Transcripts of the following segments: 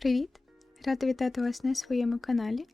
Привіт! Рада вітати вас на своєму каналі.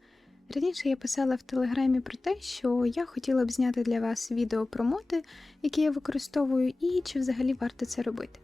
Раніше я писала в телеграмі про те, що я хотіла б зняти для вас відео про моди, які я використовую, і чи взагалі варто це робити.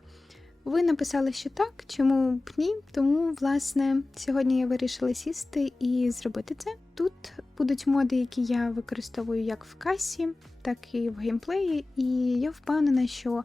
Ви написали, що так, чому б ні, тому, власне, сьогодні я вирішила сісти і зробити це. Тут будуть моди, які я використовую як в касі, так і в геймплеї, і я впевнена, що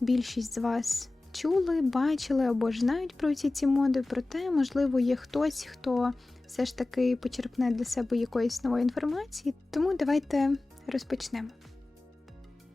більшість з вас чули, бачили або ж знають про ці ці моди, проте, можливо, є хтось, хто все ж таки почерпне для себе якоїсь нової інформації. Тому давайте розпочнемо.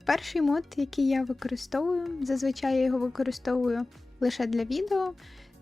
Перший мод, який я використовую, зазвичай я його використовую лише для відео,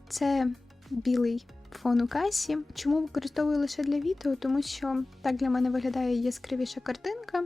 це білий фон у касі. Чому використовую лише для відео? Тому що так для мене виглядає яскравіша картинка.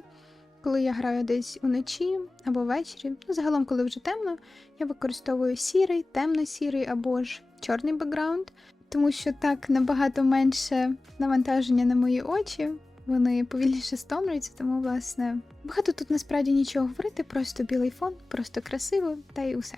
Коли я граю десь уночі або ввечері, ну загалом, коли вже темно, я використовую сірий, темно-сірий або ж чорний бекграунд, тому що так набагато менше навантаження на мої очі, вони повільніше стомлюються, тому, власне, багато тут насправді нічого говорити, просто білий фон, просто красиво та й усе.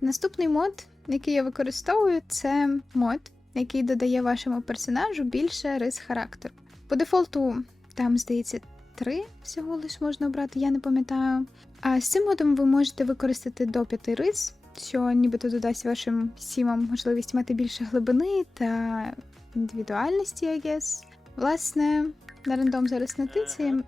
Наступний мод, який я використовую, це мод, який додає вашому персонажу більше рис характеру. По дефолту, там, здається, три всього лиш можна обрати, я не пам'ятаю. А з цим модом ви можете використати до п'яти рис, що нібито додасть вашим сімам можливість мати більше глибини та індивідуальності, I guess. Власне, на рандом зараз натицяємо,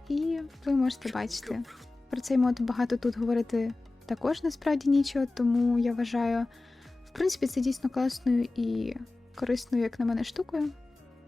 і ви можете бачити. Про цей мод багато тут говорити також насправді нічого, тому я вважаю, в принципі, це дійсно класною і корисною, як на мене, штукою.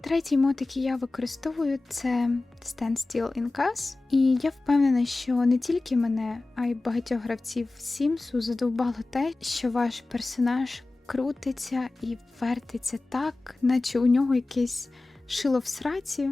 Третій мод, який я використовую, це Stand Still in Cast. І я впевнена, що не тільки мене, а й багатьох гравців Сімсу задовбало те, що ваш персонаж крутиться і вертиться так, наче у нього якесь шило в сраці.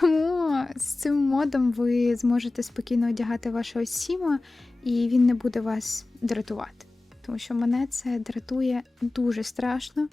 Тому з цим модом ви зможете спокійно одягати вашого Сіма, і він не буде вас дратувати. Тому що мене це дратує дуже страшно.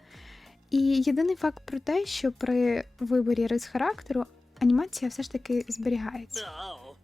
І єдиний факт про те, що при виборі рис характеру анімація все ж таки зберігається,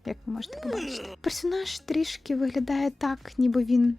як ви можете побачити. Персонаж трішки виглядає так, ніби він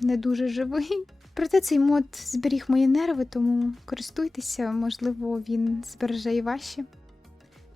не дуже живий. Проте цей мод зберіг мої нерви, тому користуйтеся, можливо, він збереже і ваші.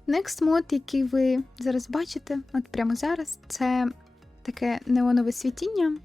Next мод, який ви зараз бачите, от прямо зараз, це таке неонове світіння.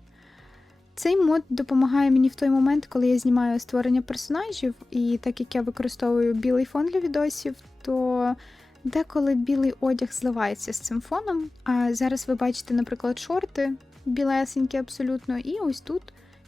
Цей мод допомагає мені в той момент, коли я знімаю створення персонажів, і так як я використовую білий фон для відосів, то деколи білий одяг зливається з цим фоном. А зараз ви бачите, наприклад, шорти білесенькі абсолютно, і ось тут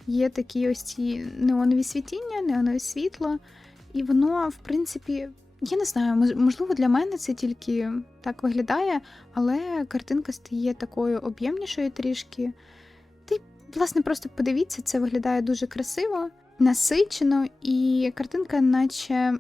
є такі ось ці неонові світіння, неонове світло, і воно, в принципі, я не знаю, можливо, для мене це тільки так виглядає, але картинка стає такою об'ємнішою трішки. Власне, просто подивіться, це виглядає дуже красиво, насичено, і картинка, наче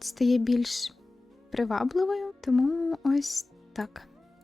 стає більш привабливою. Тому ось так.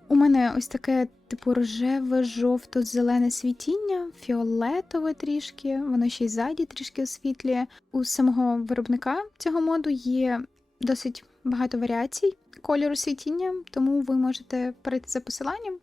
У мене ось таке, типу, рожеве, жовто-зелене світіння, фіолетове трішки, воно ще й ззаді трішки освітлює. У самого виробника цього моду є досить багато варіацій кольору світіння, тому ви можете перейти за посиланням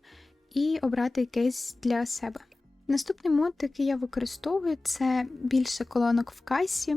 і обрати якесь для себе. Наступний мод, який я використовую, це більше колонок в касі,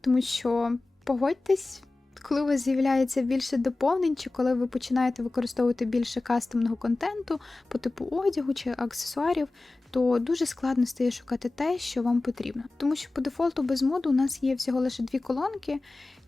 тому що погодьтесь, коли у вас з'являється більше доповнень, чи коли ви починаєте використовувати більше кастомного контенту по типу одягу чи аксесуарів, то дуже складно стає шукати те, що вам потрібно. Тому що по дефолту без моду у нас є всього лише дві колонки,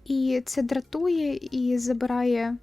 і це дратує і забирає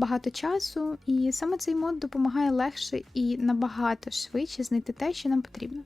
багато часу, і саме цей мод допомагає легше і набагато швидше знайти те, що нам потрібно.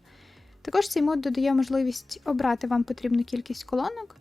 Також цей мод додає можливість обрати вам потрібну кількість колонок.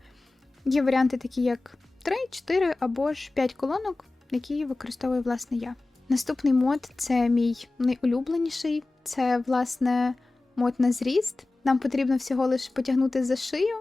Є варіанти, такі як 3, 4 або ж 5 колонок, які використовую власне я. Наступний мод це мій найулюбленіший, це, власне, мод на зріст. Нам потрібно всього лише потягнути за шию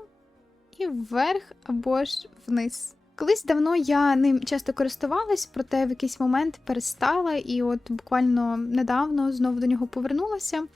і вверх або ж вниз. Колись давно я ним часто користувалась, проте в якийсь момент перестала, і от буквально недавно знову до нього повернулася.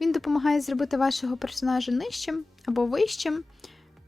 Він допомагає зробити вашого персонажа нижчим або вищим.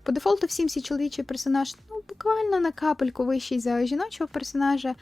По дефолту всім всі чоловічий персонаж ну, буквально на капельку вищий за жіночого персонажа.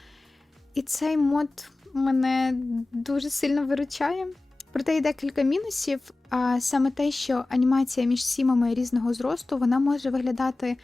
І цей мод мене дуже сильно виручає. Проте є декілька мінусів, а саме те, що анімація між сімами різного зросту вона може виглядати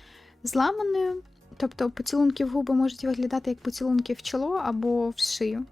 зламаною. Тобто поцілунки в губи можуть виглядати як поцілунки в чоло або в шию.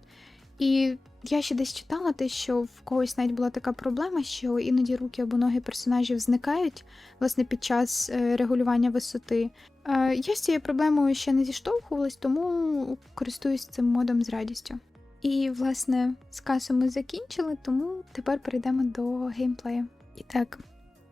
І я ще десь читала те, що в когось навіть була така проблема, що іноді руки або ноги персонажів зникають власне під час е, регулювання висоти. Е, Я з цією проблемою ще не зіштовхувалась, тому користуюсь цим модом з радістю. І, власне, з касу ми закінчили, тому тепер перейдемо до геймплею. І так,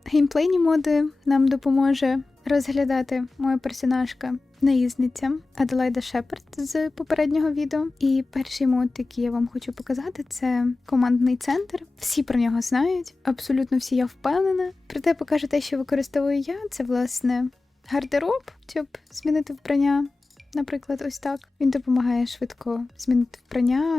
геймплейні моди нам допоможе розглядати моя персонажка наїзниця Аделайда Шепард з попереднього відео. І перший мод, який я вам хочу показати, це командний центр. Всі про нього знають, абсолютно всі я впевнена. Проте покажу те, що використовую я. Це власне гардероб, щоб змінити вбрання. Наприклад, ось так. Він допомагає швидко змінити вбрання,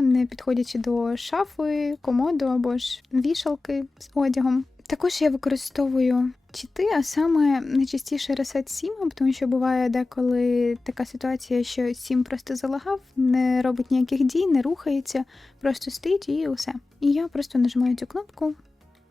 не підходячи до шафи, комоду або ж вішалки з одягом. Також я використовую чити, а саме найчастіше Reset 7, тому що буває деколи така ситуація, що 7 просто залагав, не робить ніяких дій, не рухається, просто стоїть і усе. І я просто нажимаю цю кнопку,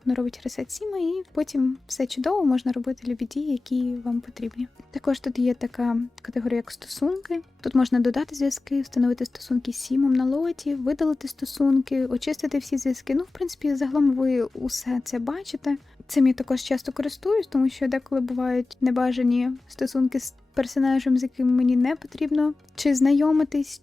воно робить Reset 7, і потім все чудово, можна робити любі дії, які вам потрібні. Також тут є така категорія, як стосунки. Тут можна додати зв'язки, встановити стосунки з сімом на лоті, видалити стосунки, очистити всі зв'язки. Ну, в принципі, загалом ви усе це бачите. Цим я також часто користуюсь, тому що деколи бувають небажані стосунки з персонажем, з яким мені не потрібно чи знайомитись,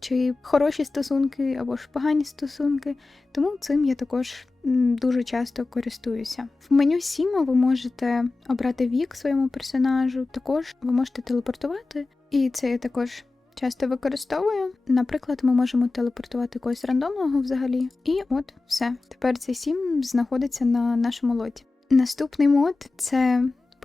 чи хороші стосунки, або ж погані стосунки. Тому цим я також дуже часто користуюся. В меню Сіма ви можете обрати вік своєму персонажу. Також ви можете телепортувати, і це я також часто використовую. Наприклад, ми можемо телепортувати когось рандомного взагалі. І от все. Тепер цей сім знаходиться на нашому лоті. Наступний мод це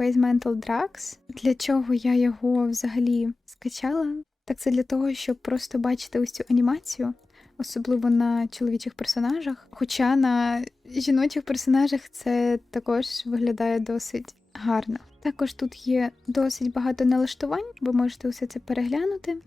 Mental Drugs. Для чого я його взагалі скачала? Так це для того, щоб просто бачити ось цю анімацію, особливо на чоловічих персонажах. Хоча на жіночих персонажах це також виглядає досить гарно. Також тут є досить багато налаштувань, ви можете усе це переглянути.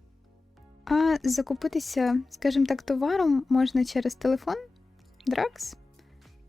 А закупитися, скажімо так, товаром можна через телефон Drax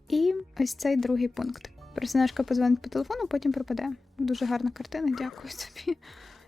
і ось цей другий пункт. Персонажка позвонить по телефону, потім пропаде. Дуже гарна картина, дякую тобі.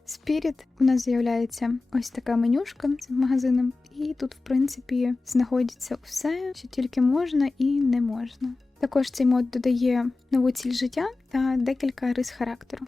Спіріт. У нас з'являється ось така менюшка з магазином, і тут, в принципі, знаходиться все, що тільки можна і не можна. Також цей мод додає нову ціль життя та декілька рис характеру.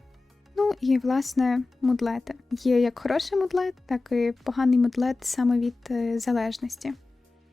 Ну і власне мудлети. Є як хороший мудлет, так і поганий мудлет саме від е, залежності.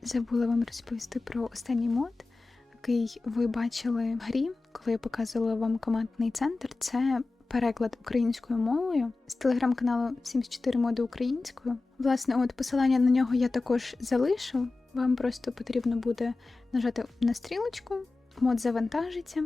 Забула вам розповісти про останній мод, який ви бачили в грі, коли я показувала вам командний центр. Це переклад українською мовою з телеграм-каналу 74 моди українською. Власне, от посилання на нього я також залишу. Вам просто потрібно буде нажати на стрілочку, мод завантажиться,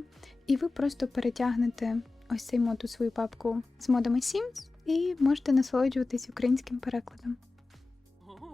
і ви просто перетягнете ось цей мод у свою папку з модами Sims і можете насолоджуватись українським перекладом.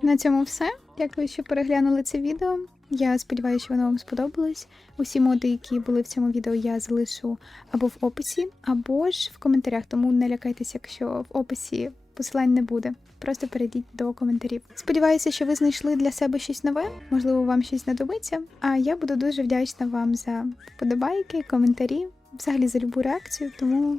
На цьому все. Дякую, що переглянули це відео. Я сподіваюся, що воно вам сподобалось. Усі моди, які були в цьому відео, я залишу або в описі, або ж в коментарях. Тому не лякайтеся, якщо в описі посилань не буде. Просто перейдіть до коментарів. Сподіваюся, що ви знайшли для себе щось нове, можливо, вам щось знадобиться. А я буду дуже вдячна вам за вподобайки, коментарі, взагалі за любу реакцію. Тому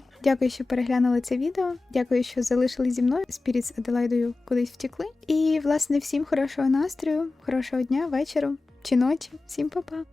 дякую, що переглянули це відео. Дякую, що залишили зі мною. Спіріт з Аделайдою кудись втекли. І, власне, всім хорошого настрою, хорошого дня, вечору чи ночі. Всім па-па!